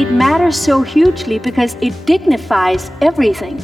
It matters so hugely because it dignifies everything.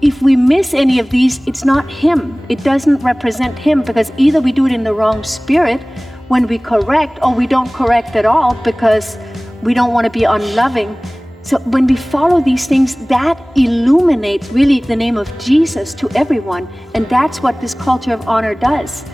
If we miss any of these, it's not Him. It doesn't represent Him because either we do it in the wrong spirit when we correct, or we don't correct at all because we don't want to be unloving. So when we follow these things, that illuminates really the name of Jesus to everyone, and that's what this culture of honor does.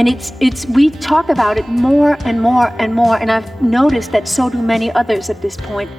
And it's it's we talk about it more and more and more, and I've noticed that so do many others at this point.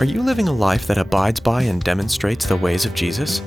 Are you living a life that abides by and demonstrates the ways of Jesus?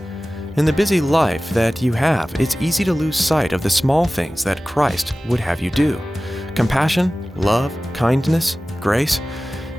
In the busy life that you have, it's easy to lose sight of the small things that Christ would have you do. Compassion, love, kindness, grace.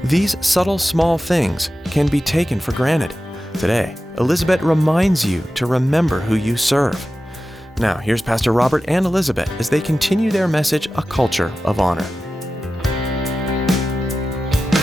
These subtle small things can be taken for granted. Today, Elizabeth reminds you to remember who you serve. Now, here's Pastor Robert and Elizabeth as they continue their message, A Culture of Honor.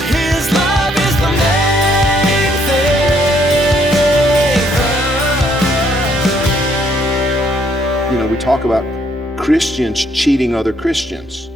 His love is the main thing. you know, we talk about Christians cheating other Christians.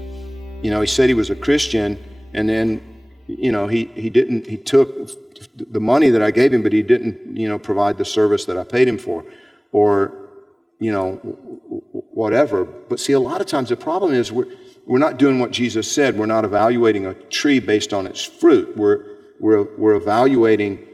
You know, he said he was a Christian, and then, you know, he, he didn't, he took the money that I gave him, but he didn't, you know, provide the service that I paid him for, or, you know, whatever. But see, a lot of times the problem is we're, we're not doing what Jesus said. We're not evaluating a tree based on its fruit. We're, we're, we're evaluating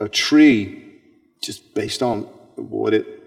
a tree just based on what it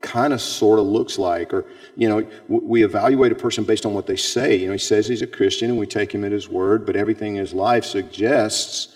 kind of sort of looks like or you know we evaluate a person based on what they say you know he says he's a christian and we take him at his word but everything in his life suggests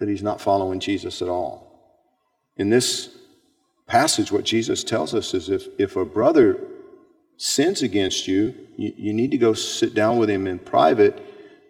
that he's not following jesus at all in this passage what jesus tells us is if if a brother sins against you you, you need to go sit down with him in private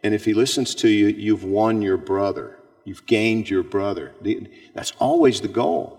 and if he listens to you you've won your brother you've gained your brother The- that's always the goal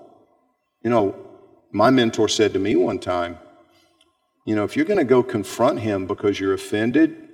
you know my mentor said to me one time, you know, if you're going to go confront him because you're offended,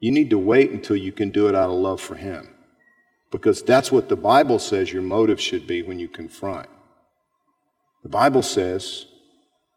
you need to wait until you can do it out of love for him. Because that's what the Bible says your motive should be when you confront. The Bible says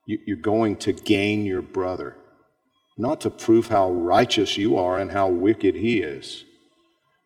you- you're going to gain your brother, not to prove how righteous you are and how wicked he is.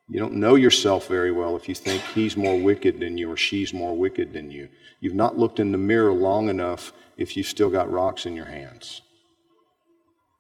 You don't know yourself very well if you think he's more wicked than you or she's more wicked than you. You've not looked in the mirror long enough if you've still got rocks in your hands.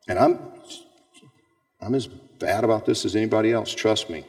And I'm, I'm as bad about this as anybody else, trust me.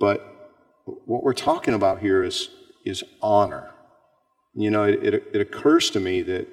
But what we're talking about here is, is honor. You know, it, it, it occurs to me that,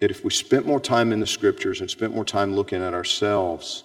that if we spent more time in the scriptures and spent more time looking at ourselves,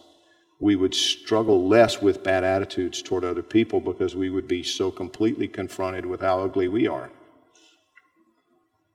we would struggle less with bad attitudes toward other people because we would be so completely confronted with how ugly we are,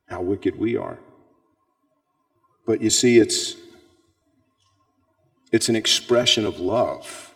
how wicked we are. But you see, it's, it's an expression of love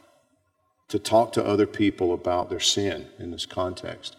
to talk to other people about their sin in this context.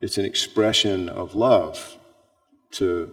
It's an expression of love to,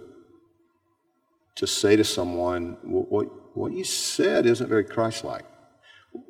to say to someone, "What- what, you said isn't very Christ like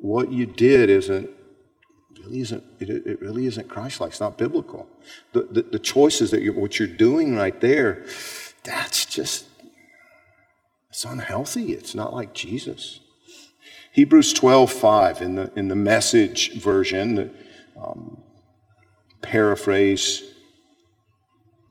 what you did isn't really isn't it, it really isn't Christ-like. It's not biblical. The, the, the choices that you're what you're doing right there, that's just it's unhealthy. It's not like Jesus. Hebrews 12, 5 in the in the message version, the um, paraphrase,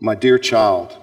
my dear child,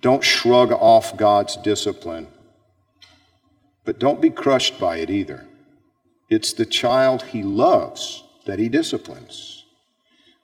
don't shrug off God's discipline, but don't be crushed by it either. It's the child he loves that he disciplines.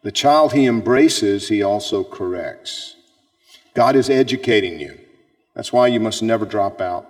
The child he embraces, he also corrects. God is educating you. That's why you must never drop out.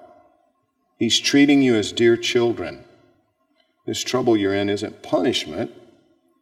He's treating you as dear children. This trouble you're in isn't punishment,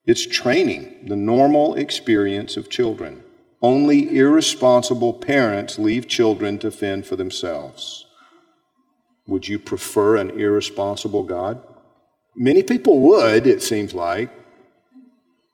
It's training, the normal experience of children. Only irresponsible parents leave children to fend for themselves. Would you prefer an irresponsible God? Many people would, it seems like.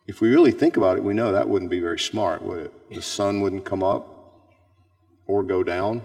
If we really think about it, we know that wouldn't be very smart, would it? The sun wouldn't come up or go down.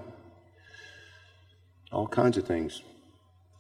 All kinds of things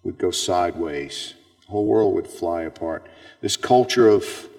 would go sideways. The whole world would fly apart. This culture of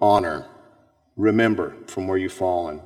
honor, remember from where you've fallen.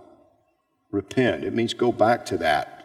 Repent. It means go back to that.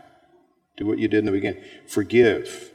Do what you did in the beginning. Forgive.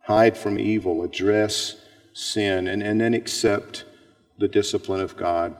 Hide from evil. Address sin. And, and then accept the discipline of God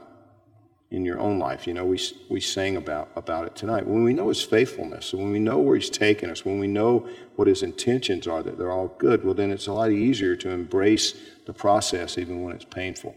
in your own life. You know, we, we sang about, about it tonight. When we know His faithfulness, when we know where He's taken us, when we know what His intentions are, that they're all good, well, then it's a lot easier to embrace the process even when it's painful,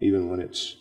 even when it's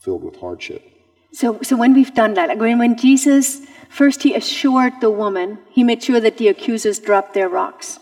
filled with hardship. So, so when we've done that, like when, when Jesus first he assured the woman, he made sure that the accusers dropped their rocks.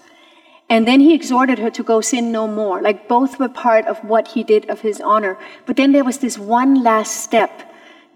And then he exhorted her to go sin no more. Like both were part of what he did of his honor. But then there was this one last step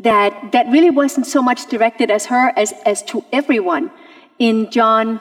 that, that really wasn't so much directed as her as, as to everyone. In John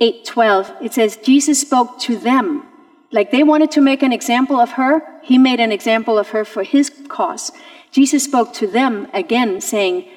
8 12, it says, Jesus spoke to them. Like they wanted to make an example of her, he made an example of her for his cause. Jesus spoke to them again, saying,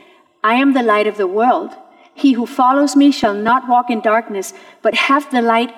I am the light of the world. He who follows me shall not walk in darkness, but have the light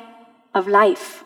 of life.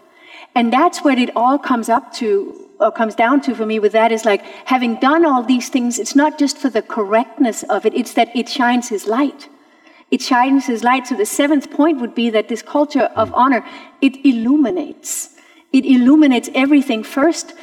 And that's what it all comes up to, or comes down to for me with that is like having done all these things, it's not just for the correctness of it, it's that it shines his light. It shines his light. So the seventh point would be that this culture of honor, it illuminates. It illuminates everything. First,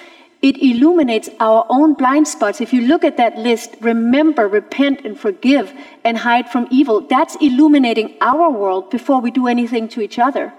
it illuminates our own blind spots. If you look at that list, remember, repent, and forgive, and hide from evil. That's illuminating our world before we do anything to each other.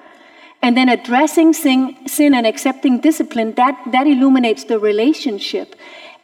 And then addressing sin, sin and accepting discipline, that, that illuminates the relationship.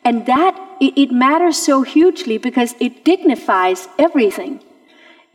And that, it, it matters so hugely because it dignifies everything.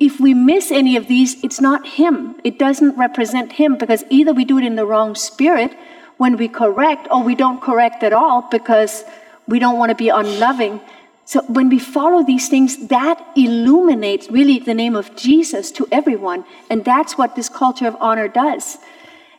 If we miss any of these, it's not Him. It doesn't represent Him because either we do it in the wrong spirit when we correct, or we don't correct at all because we don't want to be unloving. So when we follow these things, that illuminates really the name of Jesus to everyone. And that's what this culture of honor does.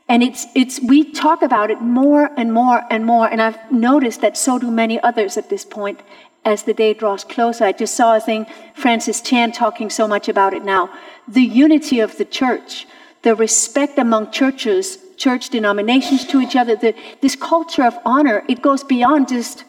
And it's, it's, we talk about it more and more and more. And I've noticed that so do many others at this point as the day draws closer. I just saw a thing, Francis Chan talking so much about it now. The unity of the church, the respect among churches, church denominations to each other, the, this culture of honor, it goes beyond just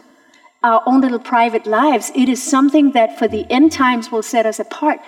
our own little private lives. It is something that for the end times will set us apart.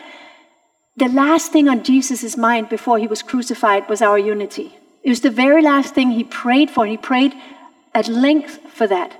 The last thing on Jesus' mind before he was crucified was our unity. It was the very last thing he prayed for, and he prayed at length for that.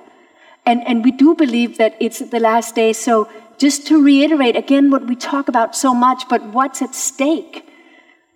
And, and we do believe that it's the last day. So, just to reiterate again what we talk about so much, but what's at stake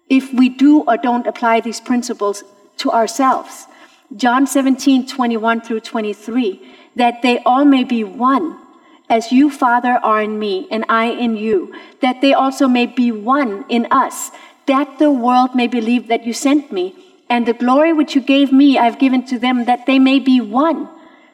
if we do or don't apply these principles to ourselves? John 17, 21 through 23, that they all may be one, as you, Father, are in me, and I in you, that they also may be one in us, that the world may believe that you sent me. And the glory which you gave me, I've given to them, that they may be one,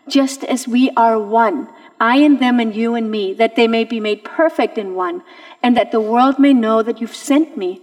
just as we are one. I and them and you and me, that they may be made perfect in one, and that the world may know that you've sent me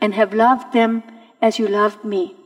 and have loved them as you loved me.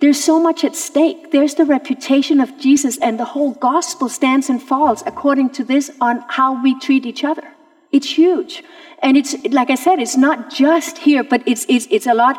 There's so much at stake. There's the reputation of Jesus, and the whole gospel stands and falls according to this on how we treat each other. It's huge. And it's, like I said, it's not just here, but it's, it's, it's a lot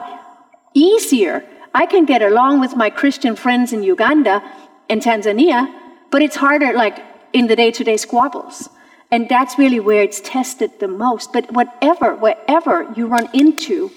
easier. I can get along with my Christian friends in Uganda and Tanzania, but it's harder, like in the day to day squabbles. And that's really where it's tested the most. But whatever, wherever you run into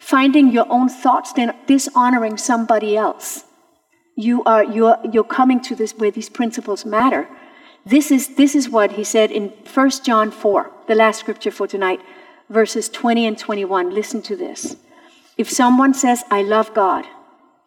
finding your own thoughts, then dishonoring somebody else, you are you're, you're coming to this where these principles matter. This is, this is what he said in 1 John 4, the last scripture for tonight, verses 20 and 21. Listen to this. If someone says, I love God,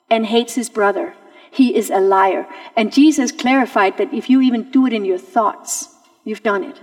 and hates his brother, he is a liar. And Jesus clarified that if you even do it in your thoughts, you've done it.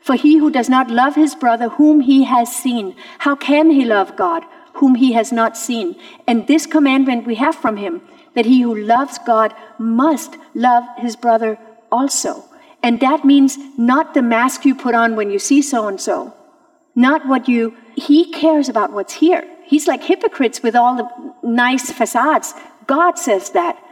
For he who does not love his brother whom he has seen, how can he love God whom he has not seen? And this commandment we have from him that he who loves God must love his brother also. And that means not the mask you put on when you see so and so, not what you, he cares about what's here. He's like hypocrites with all the nice facades. God says that.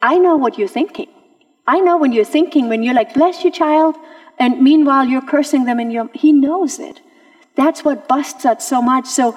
I know what you're thinking. I know when you're thinking, when you're like, bless you, child, and meanwhile you're cursing them and you're, he knows it. That's what busts us so much. So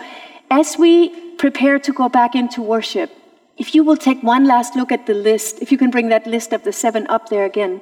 as we prepare to go back into worship, if you will take one last look at the list, if you can bring that list of the seven up there again,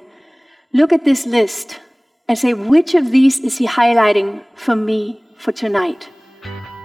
look at this list and say, which of these is he highlighting for me for tonight?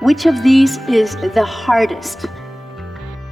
Which of these is the hardest?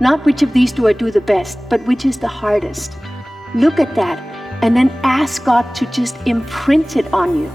Not which of these do I do the best, but which is the hardest. Look at that and then ask God to just imprint it on you.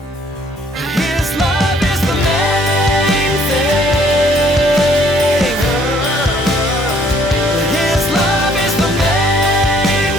His love is the main thing. His love is the main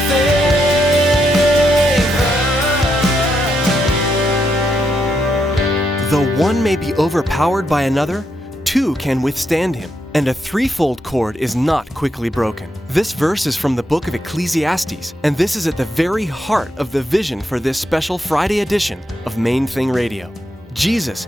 thing. Though one may be overpowered by another, two can withstand him, and a threefold cord is not quickly broken. This verse is from the book of Ecclesiastes, and this is at the very heart of the vision for this special Friday edition of Main Thing Radio. Jesus,